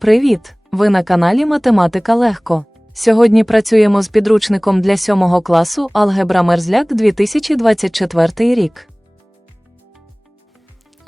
Привіт! Ви на каналі Математика Легко. Сьогодні працюємо з підручником для 7 класу Алгебра Мерзляк 2024 рік.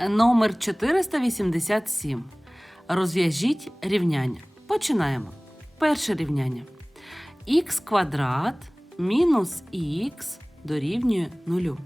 Номер 487. Розв'яжіть рівняння. Починаємо. Перше рівняння. х квадрат мінус х дорівнює нулю.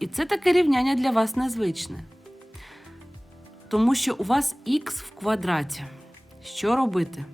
І це таке рівняння для вас незвичне. Тому що у вас х в квадраті. Що робити?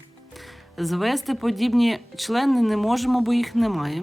Звести подібні члени не можемо, бо їх немає.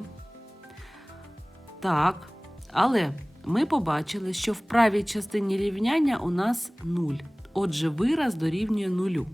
Так, але ми побачили, що в правій частині рівняння у нас 0. Отже, вираз дорівнює нулю.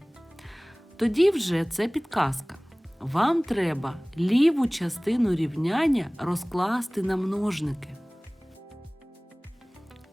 Тоді вже це підказка. Вам треба ліву частину рівняння розкласти на множники.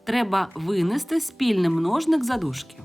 Треба винести спільний множник за дужки.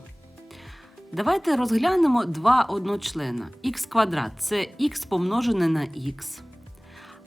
Давайте розглянемо два одночлена. х квадрат це х помножене на х.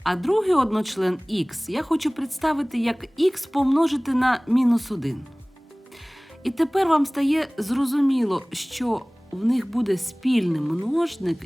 А другий одночлен х я хочу представити як х помножити на мінус 1. І тепер вам стає зрозуміло, що в них буде спільний множник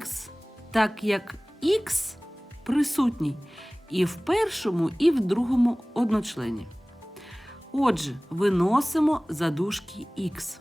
х, так як х присутній і в першому, і в другому одночлені. Отже, виносимо за дужки х.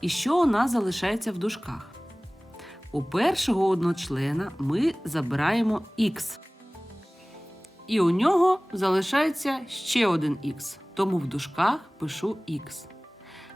І що у нас залишається в дужках? У першого одночлена ми забираємо х. І у нього залишається ще один х. Тому в дужках пишу х.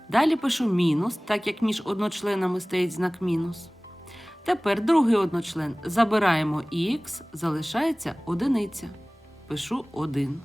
Далі пишу мінус, так як між одночленами стоїть знак мінус. Тепер другий одночлен забираємо х, залишається одиниця. Пишу 1.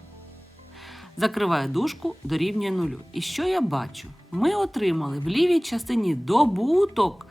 Закриваю дужку, дорівнює нулю. І що я бачу? Ми отримали в лівій частині добуток,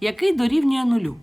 який дорівнює нулю.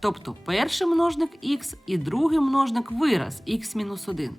Тобто перший множник х і другий множник вираз х-1.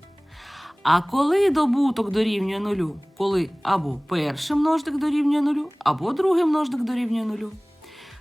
А коли добуток дорівнює нулю? Коли або перший множник дорівнює нулю, або другий множник дорівнює нулю.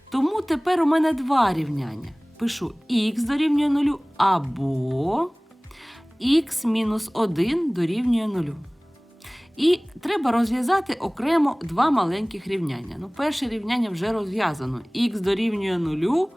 Тому тепер у мене два рівняння. Пишу х дорівнює нулю або х-1 дорівнює нулю. І треба розв'язати окремо два маленьких рівняння. Ну, перше рівняння вже розв'язано. Х дорівнює нулю,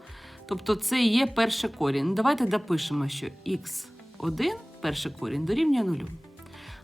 тобто це є перший корінь. Ну, давайте допишемо, що х1, перший корінь, дорівнює нулю.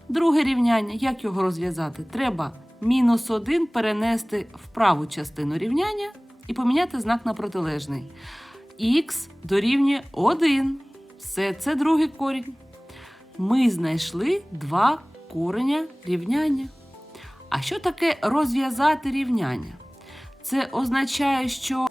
Друге рівняння, як його розв'язати? Треба мінус 1 перенести в праву частину рівняння і поміняти знак на протилежний. Х дорівнює 1. Все, це другий корінь. Ми знайшли два кореня рівняння. А що таке розв'язати рівняння? Це означає, що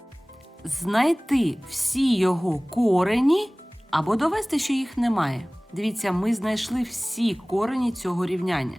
знайти всі його корені або довести, що їх немає. Дивіться, ми знайшли всі корені цього рівняння.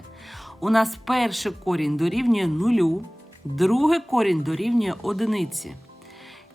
У нас перший корінь дорівнює нулю, другий корінь дорівнює одиниці.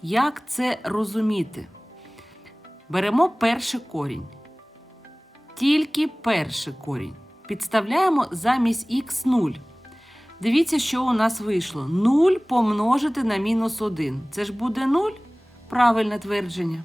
Як це розуміти? Беремо перший корінь. Тільки перший корінь. Підставляємо замість х 0. Дивіться, що у нас вийшло. 0 помножити на мінус 1. Це ж буде 0? Правильне твердження.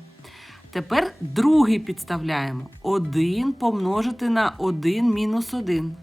Тепер другий підставляємо. 1 помножити на 1 мінус 1.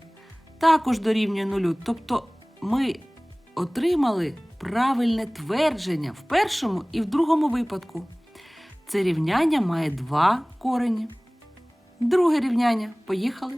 Також дорівнює 0. Тобто ми отримали правильне твердження в першому і в другому випадку. Це рівняння має два корені. Друге рівняння. Поїхали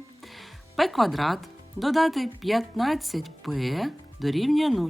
p квадрат додати 15p дорівнює 0.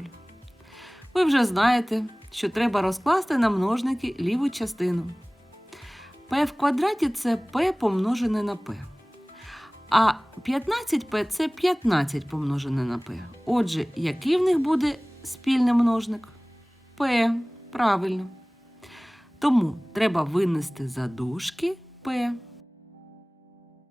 Ви вже знаєте, що треба розкласти на множники ліву частину. p в квадраті це p помножене на p. А 15p це 15 помножене на p. Отже, який в них буде спільний множник? p. Правильно. Тому треба винести за дужки p.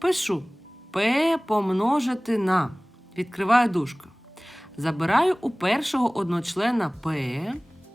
Пишу P помножити на. Відкриваю дужку. Забираю у першого одночлена P,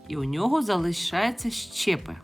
і у нього залишається ще P.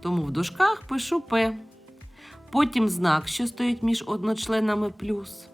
Тому в дужках пишу P. Потім знак, що стоїть між одночленами плюс.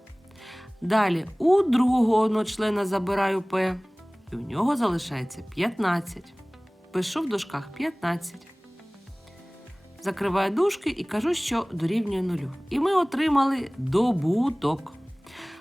Далі у другого одночлена забираю P, і у нього залишається 15. Пишу в дужках 15 закриваю дужки і кажу, що дорівнює нулю. І ми отримали добуток.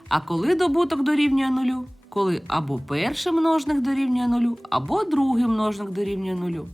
А коли добуток дорівнює нулю? коли або перший множник дорівнює нулю, або другий множник дорівнює нулю.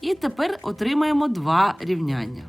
І тепер отримаємо два рівняння.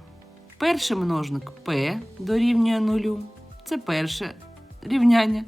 Перший множник p дорівнює нулю. Це перше рівняння.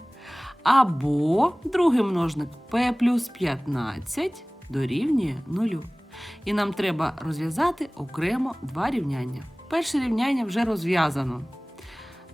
Або другий множник p плюс 15 дорівнює нулю. І нам треба розв'язати окремо два рівняння. Перше рівняння вже розв'язано.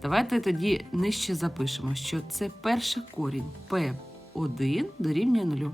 Давайте тоді нижче запишемо, що це перший корінь p1 дорівнює нулю.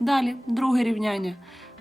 Далі, друге рівняння.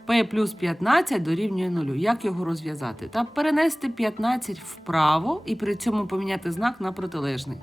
p плюс 15 дорівнює нулю. Як його розв'язати? Та перенести 15 вправо і при цьому поміняти знак на протилежний.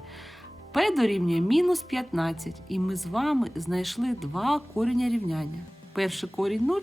p дорівнює мінус 15, і ми з вами знайшли два коріння рівняння. Перший корінь 0,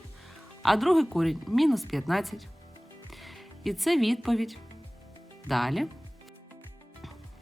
а другий корінь мінус 15. І це відповідь. Далі.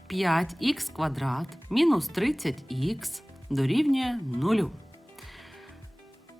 5х квадрат мінус 30х дорівнює 0.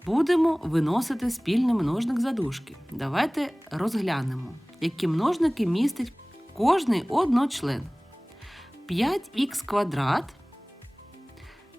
Будемо виносити спільний множник задушки. Давайте розглянемо, які множники містить кожний одночлен. 5х квадрат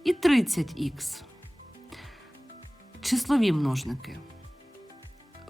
і 30х. Числові множники.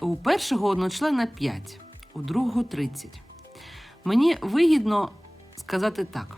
У першого одночлена 5, у другого 30. Мені вигідно сказати так.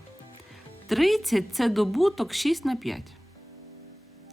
30 це добуток 6 на 5.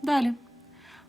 Далі.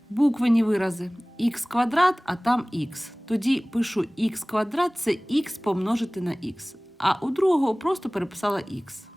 Буквені вирази х квадрат, а там х. Тоді пишу х квадрат це х помножити на х. А у другого просто переписала х.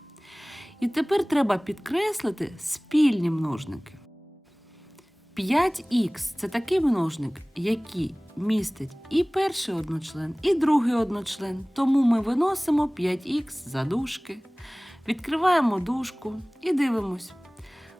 І тепер треба підкреслити спільні множники. 5х це такий множник, який містить і перший одночлен, і другий одночлен. Тому ми виносимо 5х за дужки. Відкриваємо дужку і дивимось.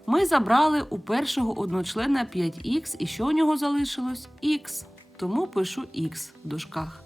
Ми забрали у першого одночлена 5х, і що у нього залишилось? Х. Тому пишу х в дужках.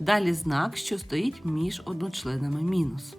Далі знак, що стоїть між одночленами мінус.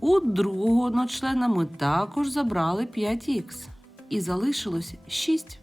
У другого одночлена ми також забрали 5х. І залишилось 6.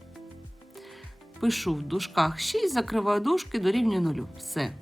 Пишу в дужках 6, закриваю дужки, дорівнює 0. Все.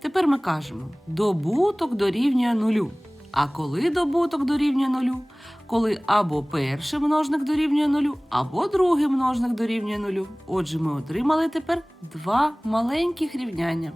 Тепер ми кажемо: добуток дорівнює 0. А коли добуток дорівнює 0? Коли або перший множник дорівнює 0, або другий множник дорівнює 0. Отже, ми отримали тепер два маленьких рівняння.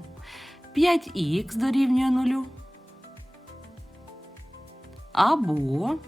5х дорівнює 0. Або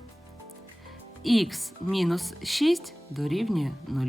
х мінус 6 дорівнює 0.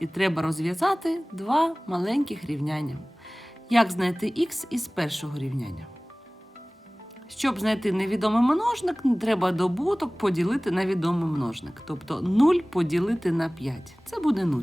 І треба розв'язати два маленьких рівняння. Як знайти х із першого рівняння? Щоб знайти невідомий множник, треба добуток поділити на відомий множник. Тобто 0 поділити на 5. Це буде 0.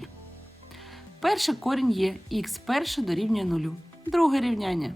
Перший корінь є х перше дорівнює 0. Друге рівняння.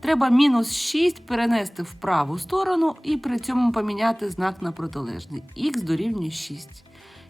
Треба мінус 6 перенести в праву сторону і при цьому поміняти знак на протилежний. х дорівнює 6.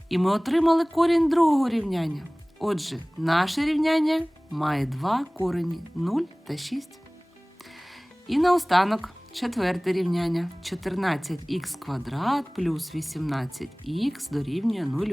І ми отримали корінь другого рівняння. Отже, наше рівняння має два корені 0 та 6. І наостанок четверте рівняння. 14х квадрат плюс 18х дорівнює 0.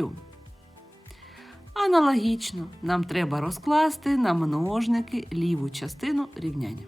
Аналогічно, нам треба розкласти на множники ліву частину рівняння.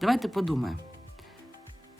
Давайте подумаємо,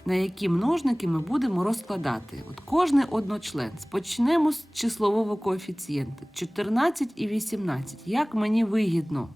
на які множники ми будемо розкладати. От Кожний одночлен. Почнемо з числового коефіцієнта 14 і 18. Як мені вигідно?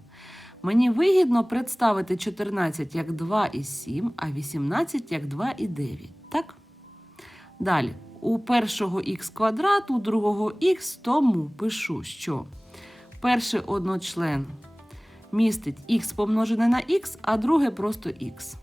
Мені вигідно представити 14 як 2 і 7, а 18 як 2 і 9. Так? Далі, у першого х квадрат, у другого х, тому пишу, що перший одночлен містить х помножене на х, а друге просто х.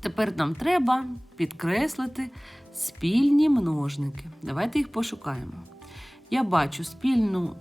Тепер нам треба підкреслити спільні множники. Давайте їх пошукаємо. Я бачу спільну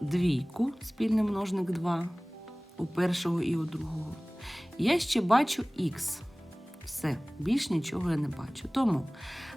двійку, спільний множник 2 у першого і у другого. Я ще бачу х. Все, більш нічого я не бачу. Тому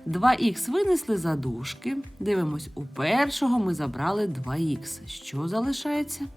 2х винесли за дужки. Дивимось, у першого ми забрали 2х. Що залишається?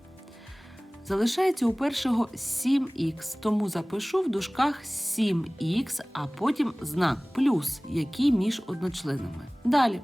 Залишається у першого 7х, тому запишу в дужках 7х, а потім знак плюс, який між одночленами. Далі.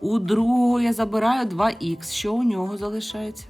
У другого я забираю 2х. Що у нього залишається?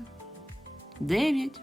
9.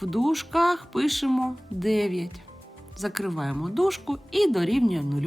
В дужках пишемо 9. Закриваємо дужку і дорівнює 0.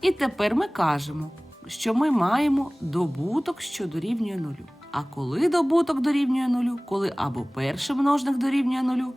І тепер ми кажемо, що ми маємо добуток, що дорівнює нулю. А коли добуток дорівнює нулю, коли або перший множник дорівнює нулю,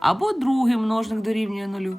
або другий множник дорівнює нулю.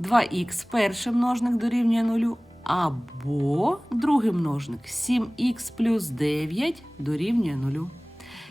2х перший множник дорівнює нулю, або другий множник 7х плюс 9 дорівнює нулю.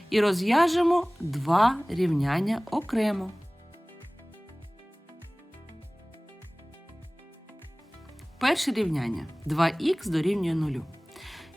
І розв'яжемо два рівняння окремо. Перше рівняння 2х дорівнює 0.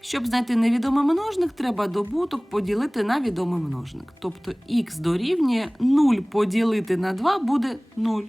Щоб знайти невідомий множник, треба добуток поділити на відомий множник. Тобто х дорівнює 0 поділити на 2 буде 0.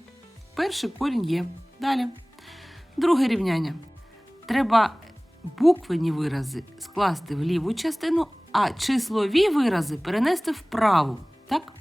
Перший корінь є. Далі. Друге рівняння. Треба буквені вирази скласти в ліву частину, а числові вирази перенести в праву. Так?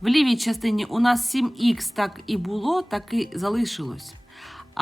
В лівій частині у нас 7х так і було, так і залишилось.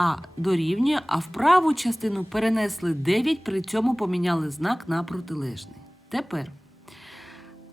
А дорівнює, а в праву частину перенесли 9, при цьому поміняли знак на протилежний. Тепер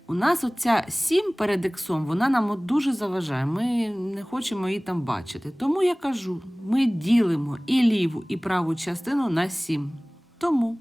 у нас оця 7 перед іксом, вона нам от дуже заважає. Ми не хочемо її там бачити. Тому я кажу: ми ділимо і ліву, і праву частину на 7. Тому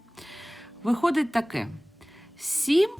виходить таке: 7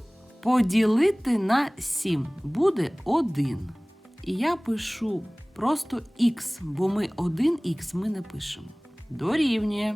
поділити на 7 буде 1. І я пишу просто х, бо ми 1х ми не пишемо. Дорівнює.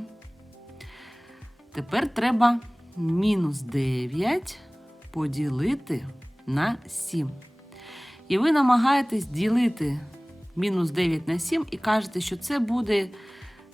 Тепер треба мінус 9 поділити на 7. І ви намагаєтесь ділити мінус 9 на 7 і кажете, що це буде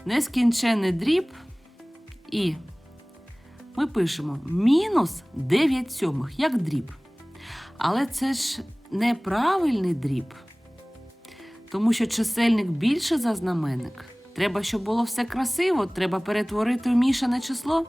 нескінчений дріб. І ми пишемо мінус 9 сьомих, як дріб. Але це ж неправильний дріб. Тому що чисельник більше за знаменник. Треба, щоб було все красиво, треба перетворити в мішане число.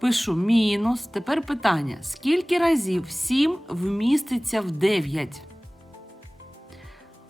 Пишу мінус. Тепер питання: скільки разів 7 вміститься в 9?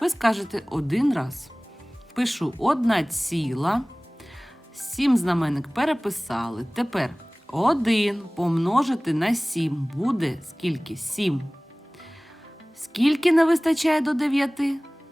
Ви скажете один раз. Пишу 1 ціла. 7 знаменник переписали. Тепер 1 помножити на 7 буде скільки? 7. Скільки не вистачає до 9?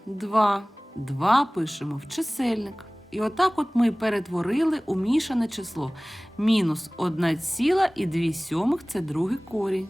2. 2 пишемо в чисельник. І отак от ми перетворили у мішане число. Мінус 1 ціла і 2 сьомих – це другий корінь.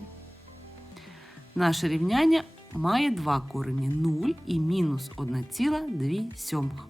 Наше рівняння має два корені 0 і мінус 1 ціла 2 сьомих.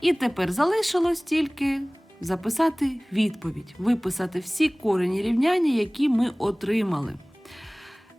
І тепер залишилось тільки записати відповідь, виписати всі корені рівняння, які ми отримали.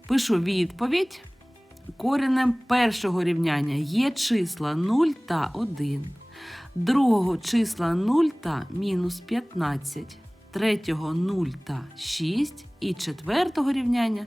Пишу відповідь. Коренем першого рівняння є числа 0 та 1, другого числа 0 та мінус 15, третього 0 та 6 і четвертого рівняння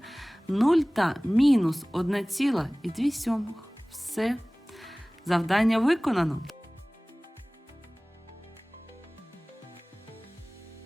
0 та мінус 1 ціла і 2 сьомих. Все. Завдання виконано.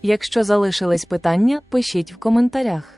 Якщо залишились питання, пишіть в коментарях.